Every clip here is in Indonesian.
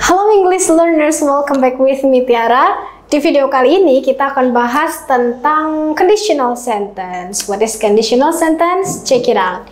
Halo English learners, welcome back with me Tiara. Di video kali ini kita akan bahas tentang conditional sentence. What is conditional sentence? Check it out.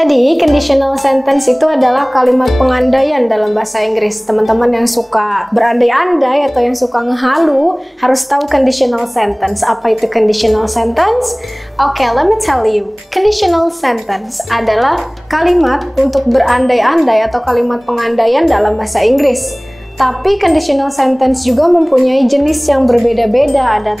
Jadi, conditional sentence itu adalah kalimat pengandaian dalam bahasa Inggris. Teman-teman yang suka berandai-andai atau yang suka ngehalu harus tahu conditional sentence. Apa itu conditional sentence? Oke, okay, let me tell you. Conditional sentence adalah kalimat untuk berandai-andai atau kalimat pengandaian dalam bahasa Inggris. Tapi conditional sentence juga mempunyai jenis yang berbeda-beda. Ada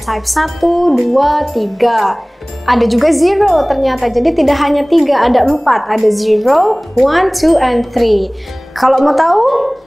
type 1, 2, 3. Ada juga zero ternyata, jadi tidak hanya tiga, ada empat. Ada zero, one, two, and three. Kalau mau tahu,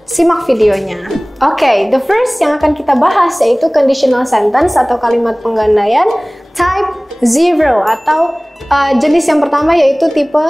simak videonya. Oke, okay, the first yang akan kita bahas yaitu conditional sentence atau kalimat penggandaian type zero atau uh, jenis yang pertama yaitu tipe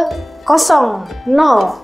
kosong, nol.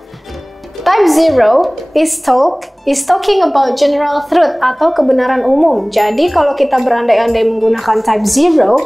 Type zero is talk is talking about general truth atau kebenaran umum. Jadi kalau kita berandai-andai menggunakan type zero,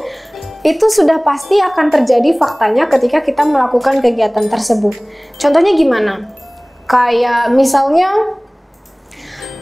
itu sudah pasti akan terjadi faktanya ketika kita melakukan kegiatan tersebut. Contohnya gimana? Kayak misalnya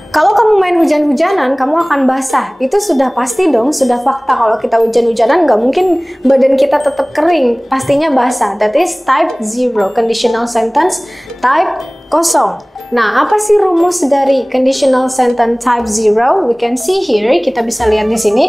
kalau kamu main hujan-hujanan, kamu akan basah. Itu sudah pasti dong, sudah fakta. Kalau kita hujan-hujanan, nggak mungkin badan kita tetap kering. Pastinya basah. That is type zero, conditional sentence type kosong. Nah, apa sih rumus dari conditional sentence type zero? We can see here, kita bisa lihat di sini.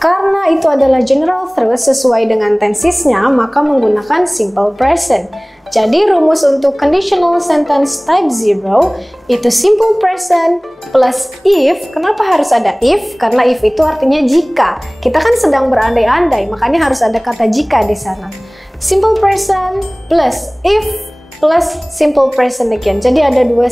Karena itu adalah general truth sesuai dengan tensesnya, maka menggunakan simple present. Jadi rumus untuk conditional sentence type zero itu simple present plus if. Kenapa harus ada if? Karena if itu artinya jika. Kita kan sedang berandai-andai, makanya harus ada kata jika di sana. Simple present plus if plus simple present again. Jadi ada dua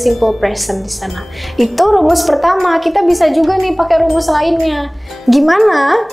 simple present di sana. Itu rumus pertama. Kita bisa juga nih pakai rumus lainnya. Gimana?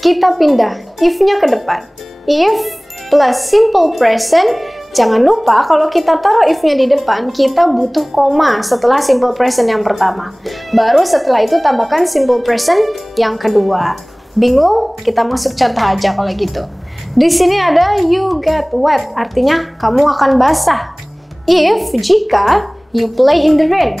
Kita pindah if-nya ke depan. If plus simple present Jangan lupa kalau kita taruh if-nya di depan, kita butuh koma setelah simple present yang pertama. Baru setelah itu tambahkan simple present yang kedua. Bingung? Kita masuk contoh aja kalau gitu. Di sini ada you get wet, artinya kamu akan basah. If, jika, you play in the rain.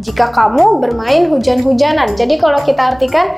Jika kamu bermain hujan-hujanan. Jadi kalau kita artikan,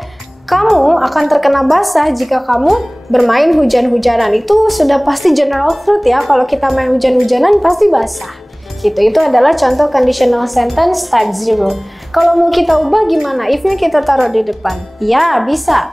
kamu akan terkena basah jika kamu bermain hujan-hujanan. Itu sudah pasti general truth ya. Kalau kita main hujan-hujanan pasti basah. Gitu. Itu adalah contoh conditional sentence type zero. Kalau mau kita ubah gimana? If-nya kita taruh di depan. Ya, bisa.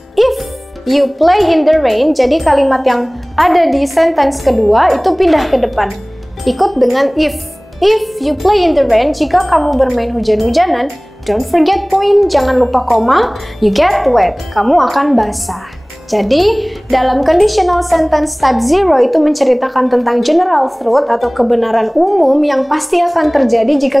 If you play in the rain, jadi kalimat yang ada di sentence kedua itu pindah ke depan. Ikut dengan if. If you play in the rain, jika kamu bermain hujan-hujanan, don't forget point, jangan lupa koma, you get wet, kamu akan basah. Jadi, dalam conditional sentence type zero itu menceritakan tentang general truth atau kebenaran umum yang pasti akan terjadi jika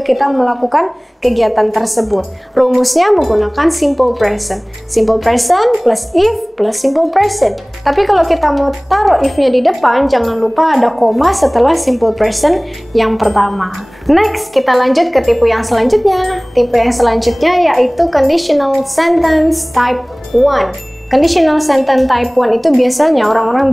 kita melakukan kegiatan tersebut. Rumusnya menggunakan simple present. Simple present plus if plus simple present. Tapi kalau kita mau taruh if-nya di depan, jangan lupa ada koma setelah simple present yang pertama. Next, kita lanjut ke tipe yang selanjutnya. Tipe yang selanjutnya yaitu conditional sentence type 1. Conditional sentence type 1 itu biasanya orang-orang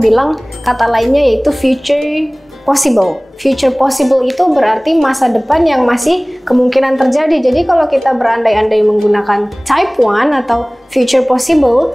bilang kata lainnya yaitu future possible. Future possible itu berarti masa depan yang masih kemungkinan terjadi. Jadi kalau kita berandai-andai menggunakan type 1 atau future possible,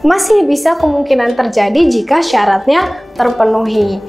masih bisa kemungkinan terjadi jika syaratnya terpenuhi.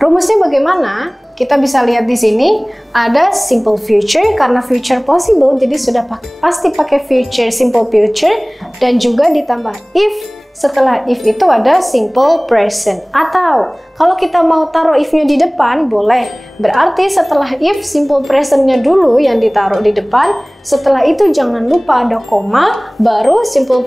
Rumusnya bagaimana? Kita bisa lihat di sini ada simple future karena future possible jadi sudah pasti pakai future simple future dan juga ditambah if. Setelah if itu ada simple present. Atau kalau kita mau taruh if-nya di depan boleh. Berarti setelah if simple present-nya dulu yang ditaruh di depan. Setelah itu jangan lupa ada koma baru simple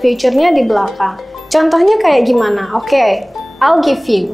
future-nya di belakang. Contohnya kayak gimana? Oke okay, I'll give you.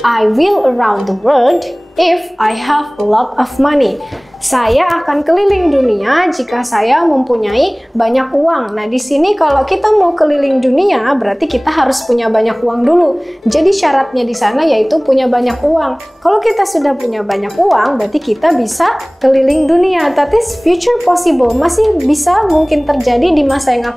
I will around the world if I have a lot of money. Saya akan keliling dunia jika saya mempunyai banyak uang. Nah, di sini kalau kita mau keliling dunia, berarti kita harus punya banyak uang dulu. Jadi syaratnya di sana yaitu punya banyak uang. Kalau kita sudah punya banyak uang, berarti kita bisa keliling dunia. That is future possible. Masih bisa mungkin terjadi di masa yang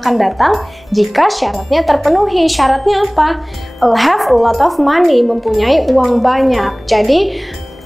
akan datang jika syaratnya terpenuhi. Syaratnya apa? I'll have a lot of money, mempunyai uang banyak. Jadi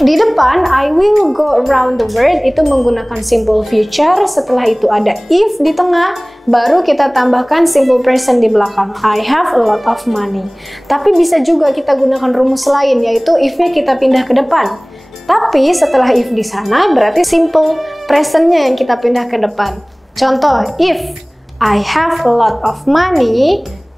di depan I will go around the world itu menggunakan simple future, setelah itu ada if di tengah, baru kita tambahkan simple present di belakang. I have a lot of money. Tapi bisa juga kita gunakan rumus lain yaitu if-nya kita pindah ke depan. Tapi setelah if di sana berarti simple presentnya yang kita pindah ke depan. Contoh, if I have a lot of money,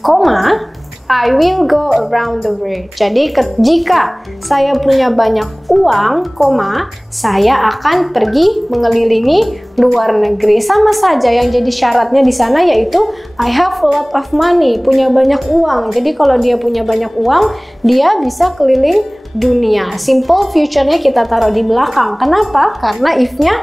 koma, I will go around the world. Jadi jika saya punya banyak uang, koma, saya akan pergi mengelilingi luar negeri. Sama saja yang jadi syaratnya di sana yaitu I have a lot of money, punya banyak uang. Jadi kalau dia punya banyak uang, dia bisa keliling dunia. Simple future-nya kita taruh di belakang. Kenapa? Karena if-nya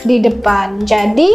di depan. Jadi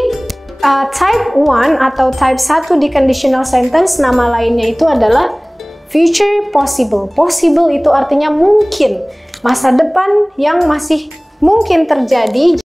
uh, type 1 atau type 1 di conditional sentence nama lainnya itu adalah Future possible. Possible itu artinya mungkin. Masa depan yang masih mungkin terjadi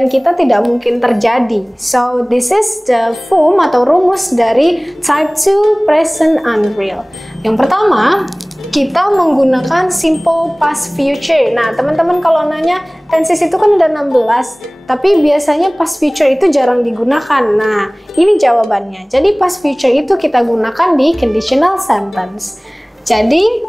dan kita tidak mungkin terjadi. So this is the form atau rumus dari type 2 present unreal. Yang pertama, kita menggunakan simple past future. Nah, teman-teman kalau nanya tenses itu kan ada 16, tapi biasanya past future itu jarang digunakan. Nah, ini jawabannya. Jadi past future itu kita gunakan di conditional sentence. Jadi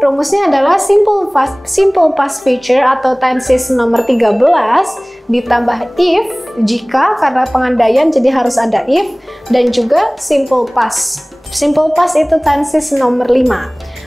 rumusnya adalah simple past, simple past future atau tenses nomor 13 ditambah if jika karena pengandaian jadi harus ada if dan juga simple past. Simple past itu tenses nomor 5.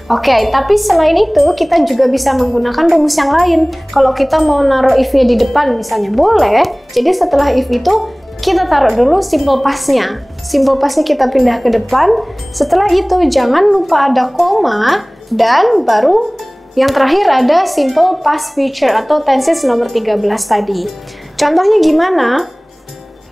Oke, okay, tapi selain itu kita juga bisa menggunakan rumus yang lain. Kalau kita mau naruh if-nya di depan misalnya boleh. Jadi setelah if itu kita taruh dulu simple past-nya. Simple past-nya kita pindah ke depan. Setelah itu jangan lupa ada koma dan baru yang terakhir ada simple past future atau tenses nomor 13 tadi. Contohnya gimana?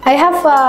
I have a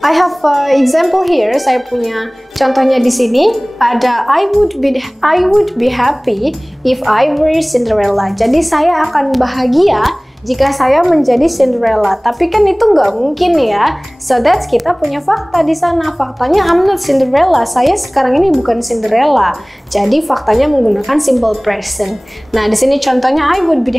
I have a example here. Saya punya contohnya di sini. Ada I would be I would be happy if I were Cinderella. Jadi saya akan bahagia jika saya menjadi Cinderella. Tapi kan itu nggak mungkin ya. So that's kita punya fakta di sana. Faktanya I'm not Cinderella. Saya sekarang ini bukan Cinderella. Jadi faktanya menggunakan simple present. Nah, di sini contohnya I would be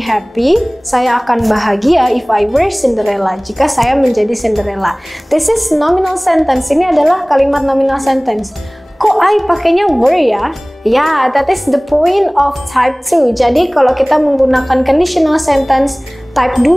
happy. Saya akan bahagia if I were Cinderella. Jika saya menjadi Cinderella. This is nominal sentence. Ini adalah kalimat nominal sentence. Kok I pakainya were ya? Ya, yeah, that is the point of type 2. Jadi kalau kita menggunakan conditional sentence type 2,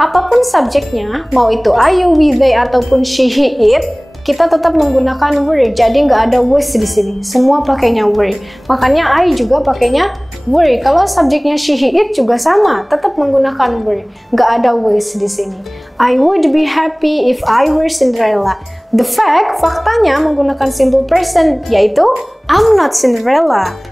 apa pun subjeknya, mau itu I, you, we, they, ataupun she, he, it, kita tetap menggunakan were. Jadi nggak ada was di sini. Semua pakainya were. Makanya I juga pakainya were. Kalau subjeknya she, he, it juga sama, tetap menggunakan were. Nggak ada was di sini. I would be happy if I were Cinderella. The fact, faktanya menggunakan simple present, yaitu I'm not Cinderella.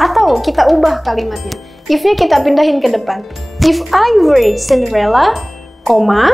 Atau kita ubah kalimatnya. If-nya kita pindahin ke depan. If I were Cinderella, koma,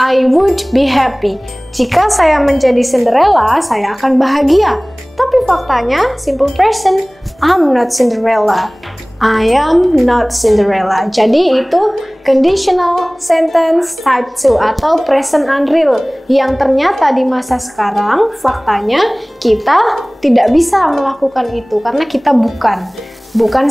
I would be happy. Jika saya menjadi Cinderella, saya akan bahagia. Tapi faktanya, simple present, I'm not Cinderella. I am not Cinderella. Jadi itu conditional sentence type 2 atau present unreal. Yang ternyata di masa sekarang faktanya kita tidak bisa melakukan itu karena kita bukan. Bukan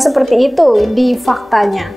seperti itu di faktanya.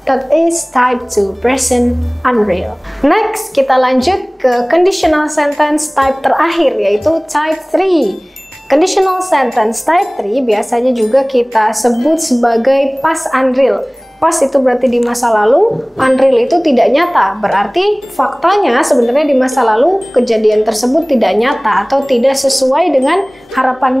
That is type 2 present unreal. Next kita lanjut ke conditional sentence type terakhir yaitu type 3 Conditional sentence type 3 biasanya juga kita sebut sebagai past unreal. Past itu berarti di masa lalu, unreal itu tidak nyata. Berarti faktanya sebenarnya di masa lalu kejadian tersebut tidak nyata atau tidak sesuai dengan harapan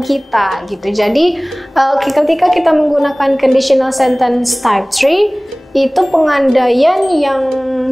kita gitu. Jadi uh, ketika kita menggunakan conditional sentence type 3 itu pengandaian yang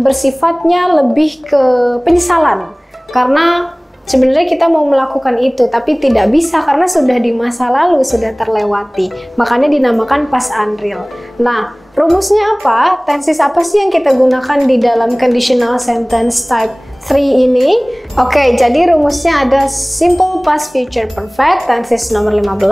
bersifatnya lebih ke penyesalan karena Sebenarnya kita mau melakukan itu, tapi tidak bisa karena sudah di masa lalu, sudah terlewati. Makanya dinamakan past unreal. Nah, rumusnya apa? Tenses apa sih yang kita gunakan di dalam conditional sentence type 3 ini? Oke, jadi rumusnya ada simple past future perfect, tenses nomor 15.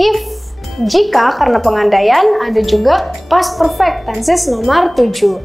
If jika karena pengandaian ada juga past perfect tenses nomor 7.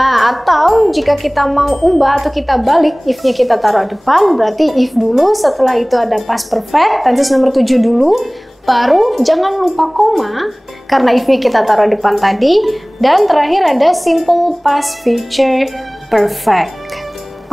Nah, atau jika kita mau ubah atau kita balik, if-nya kita taruh depan, berarti if dulu, setelah itu ada past perfect, tenses nomor 7 dulu, baru jangan lupa koma, karena if-nya kita taruh depan tadi, dan terakhir ada simple past future perfect.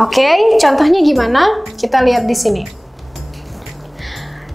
Oke, okay, contohnya gimana? Kita lihat di sini.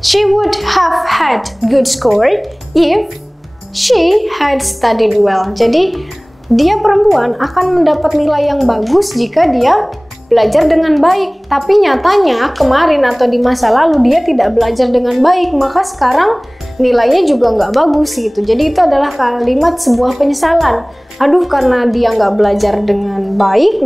She would have had good score if she had studied well. Jadi, dia perempuan akan mendapat nilai yang bagus jika dia belajar dengan baik. Tapi nyatanya kemarin atau di masa lalu dia tidak belajar dengan baik, maka sekarang nilainya juga nggak bagus gitu. Jadi itu adalah kalimat sebuah penyesalan. Aduh karena dia nggak belajar dengan baik,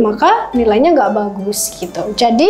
maka nilainya nggak bagus gitu. Jadi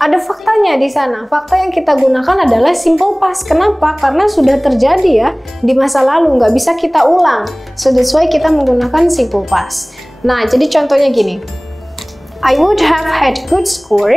ada faktanya di sana. Fakta yang kita gunakan adalah simple past. Kenapa? Karena sudah terjadi ya di masa lalu, nggak bisa kita ulang. So that's why kita menggunakan simple past. Nah, jadi contohnya gini. I would have had good score.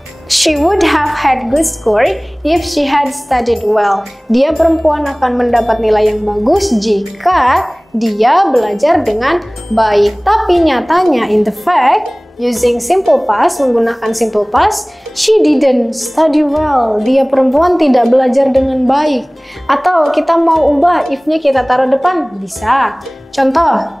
She would have had good score if she had studied well. Dia perempuan akan mendapat nilai yang bagus jika dia belajar dengan baik. Tapi nyatanya, in the fact, using simple past, menggunakan simple past, she didn't study well. Dia perempuan tidak belajar dengan baik. Atau kita mau ubah if-nya kita taruh depan, bisa. Contoh,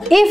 if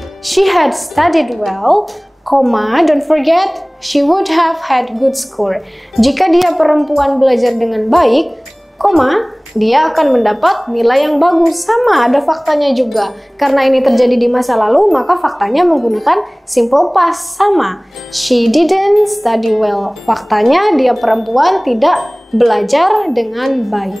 she had studied well, comma, don't forget, she would have had good score. Jika dia perempuan belajar dengan baik, koma, dia akan mendapat nilai yang bagus. Sama, ada faktanya juga. Karena ini terjadi di masa lalu, maka faktanya menggunakan simple past. Sama, she didn't study well. Faktanya dia perempuan tidak belajar dengan baik.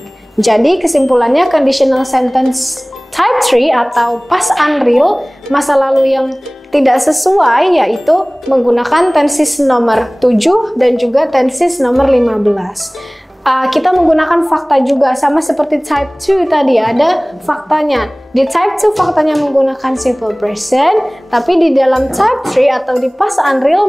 Jadi kesimpulannya conditional sentence type 3 atau past unreal, masa lalu yang tidak sesuai yaitu menggunakan tenses nomor 7 dan juga tenses nomor 15 uh, kita menggunakan fakta juga sama seperti type 2 tadi ada faktanya. Di type 2 faktanya menggunakan simple present, tapi di dalam type 3 atau di past unreal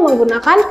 menggunakan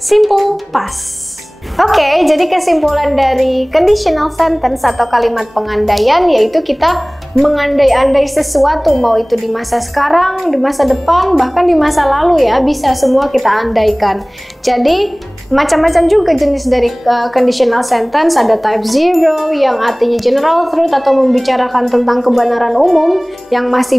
simple past. Oke, okay, jadi kesimpulan dari conditional sentence atau kalimat pengandaian yaitu kita mengandai-andai sesuatu mau itu di masa sekarang, di masa depan, bahkan di masa lalu ya, bisa semua kita andaikan. Jadi Macam-macam juga jenis dari uh, conditional sentence, ada type zero yang artinya general truth atau membicarakan tentang kebenaran umum yang masih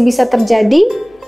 bisa terjadi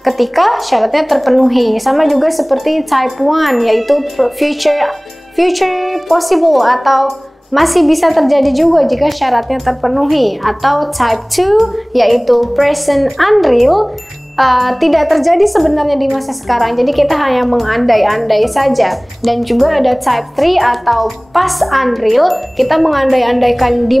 ketika syaratnya terpenuhi. Sama juga seperti type one yaitu future future possible atau masih bisa terjadi juga jika syaratnya terpenuhi atau type 2 yaitu present unreal uh, tidak terjadi sebenarnya di masa sekarang. Jadi kita hanya mengandai-andai saja. Dan juga ada type 3 atau past unreal, kita mengandai-andaikan di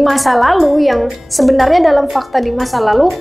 masa lalu yang sebenarnya dalam fakta di masa lalu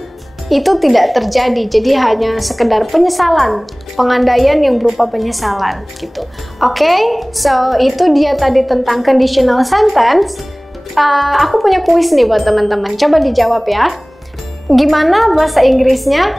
itu tidak terjadi. Jadi hanya sekedar penyesalan, pengandaian yang berupa penyesalan gitu. Oke, okay? so itu dia tadi tentang conditional sentence. Uh, aku punya kuis nih buat teman-teman. Coba dijawab ya. Gimana bahasa Inggrisnya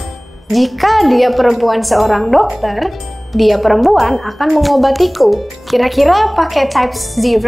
jika dia perempuan seorang dokter, dia perempuan akan mengobatiku. Kira-kira pakai type 0,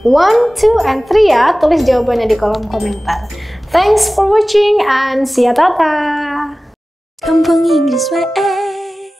1, 2, and 3 ya. Tulis jawabannya di kolom komentar. Thanks for watching and see ya tata! Kampung Inggris